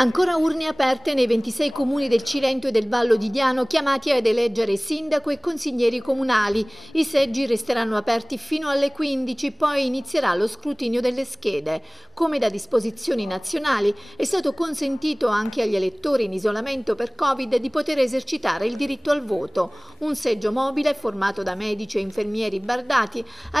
Ancora urne aperte nei 26 comuni del Cilento e del Vallo di Diano chiamati ad eleggere sindaco e consiglieri comunali. I seggi resteranno aperti fino alle 15, poi inizierà lo scrutinio delle schede. Come da disposizioni nazionali è stato consentito anche agli elettori in isolamento per Covid di poter esercitare il diritto al voto. Un seggio mobile formato da medici e infermieri bardati ha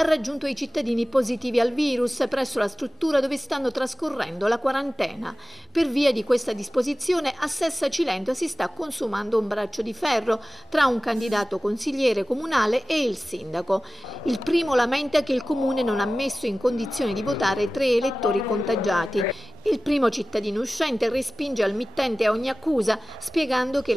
raggiunto i cittadini positivi al virus presso la struttura dove stanno trascorrendo la quarantena. Per via di questa disposizione a Sessa Cilento si sta consumando un braccio di ferro tra un candidato consigliere comunale e il sindaco. Il primo lamenta che il comune non ha messo in condizione di votare tre elettori contagiati. Il primo cittadino uscente respinge al mittente ogni accusa, spiegando che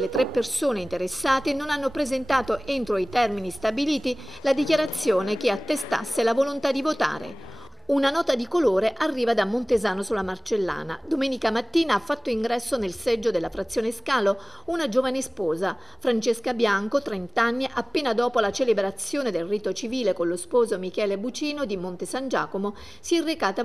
le tre persone interessate non hanno presentato entro i termini stabiliti la dichiarazione che attestasse la volontà di votare. Una nota di colore arriva da Montesano sulla Marcellana. Domenica mattina ha fatto ingresso nel seggio della frazione Scalo una giovane sposa, Francesca Bianco, 30 anni, appena dopo la celebrazione del rito civile con lo sposo Michele Bucino di Monte San Giacomo, si è recata a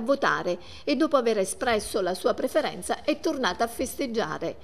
votare e dopo aver espresso la sua preferenza è tornata a festeggiare.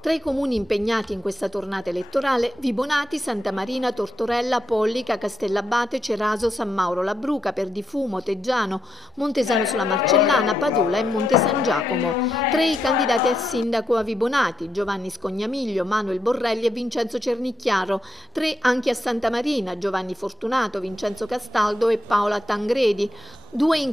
Tra i comuni impegnati in questa tornata elettorale, Vibonati, Santa Marina, Tortorella, Pollica, Castellabate, Ceraso, San Mauro, Labruca, Perdifumo, Teggiano, Montesano sulla Marcellana, Padula e Monte San Giacomo. Tre i candidati al sindaco a Vibonati, Giovanni Scognamiglio, Manuel Borrelli e Vincenzo Cernicchiaro. Tre anche a Santa Marina, Giovanni Fortunato, Vincenzo Castaldo e Paola Tangredi. Due in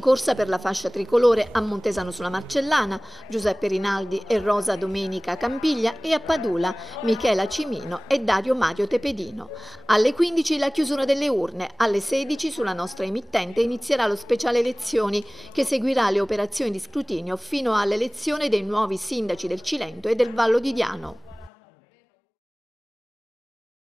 corsa per la fascia tricolore a Montesano sulla Marcellana, Giuseppe Rinaldi e Rosa Domenica Campiglia e a Padula Michela Cimino e Dario Mario Tepedino. Alle 15 la chiusura delle urne, alle 16 sulla nostra emittente inizierà lo speciale elezioni che seguirà le operazioni di scrutinio fino all'elezione dei nuovi sindaci del Cilento e del Vallo di Diano.